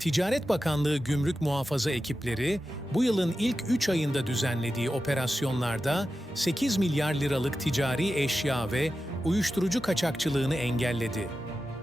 Ticaret Bakanlığı Gümrük Muhafaza ekipleri bu yılın ilk 3 ayında düzenlediği operasyonlarda 8 milyar liralık ticari eşya ve uyuşturucu kaçakçılığını engelledi.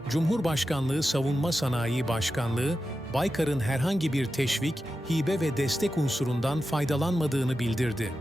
Cumhurbaşkanlığı Savunma Sanayi Başkanlığı, Baykar'ın herhangi bir teşvik, hibe ve destek unsurundan faydalanmadığını bildirdi.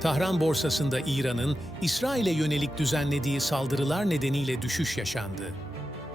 Tahran borsasında İran'ın İsrail'e yönelik düzenlediği saldırılar nedeniyle düşüş yaşandı.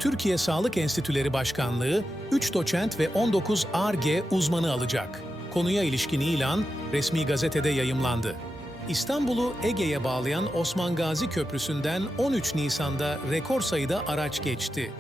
Türkiye Sağlık Enstitüleri Başkanlığı 3 doçent ve 19 ARGE uzmanı alacak. Konuya ilişkin ilan resmi gazetede yayımlandı. İstanbul'u Ege'ye bağlayan Osman Gazi Köprüsü'nden 13 Nisan'da rekor sayıda araç geçti.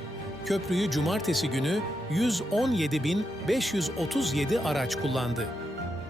Köprüyü cumartesi günü 117.537 araç kullandı.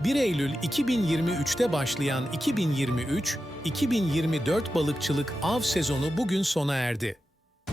1 Eylül 2023'te başlayan 2023-2024 balıkçılık av sezonu bugün sona erdi.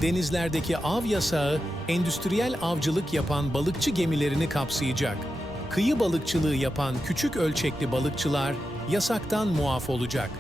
Denizlerdeki av yasağı, endüstriyel avcılık yapan balıkçı gemilerini kapsayacak. Kıyı balıkçılığı yapan küçük ölçekli balıkçılar yasaktan muaf olacak.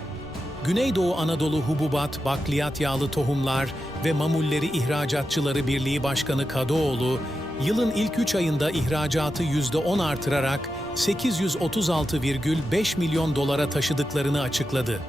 Güneydoğu Anadolu Hububat, Bakliyat Yağlı Tohumlar ve Mamulleri İhracatçıları Birliği Başkanı Kadıoğlu, yılın ilk 3 ayında ihracatı %10 artırarak 836,5 milyon dolara taşıdıklarını açıkladı.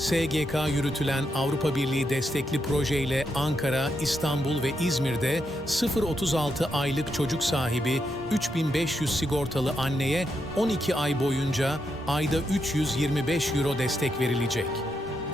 SGK yürütülen Avrupa Birliği destekli projeyle Ankara, İstanbul ve İzmir'de 0-36 aylık çocuk sahibi 3500 sigortalı anneye 12 ay boyunca ayda 325 euro destek verilecek.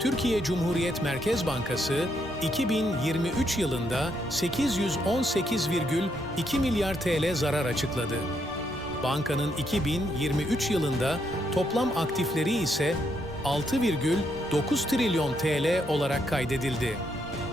Türkiye Cumhuriyet Merkez Bankası 2023 yılında 818,2 milyar TL zarar açıkladı. Bankanın 2023 yılında toplam aktifleri ise 6,9 trilyon TL olarak kaydedildi.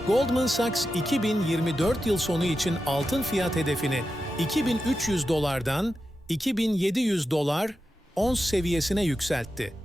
Goldman Sachs 2024 yıl sonu için altın fiyat hedefini 2300 dolardan 2700 dolar ons seviyesine yükseltti.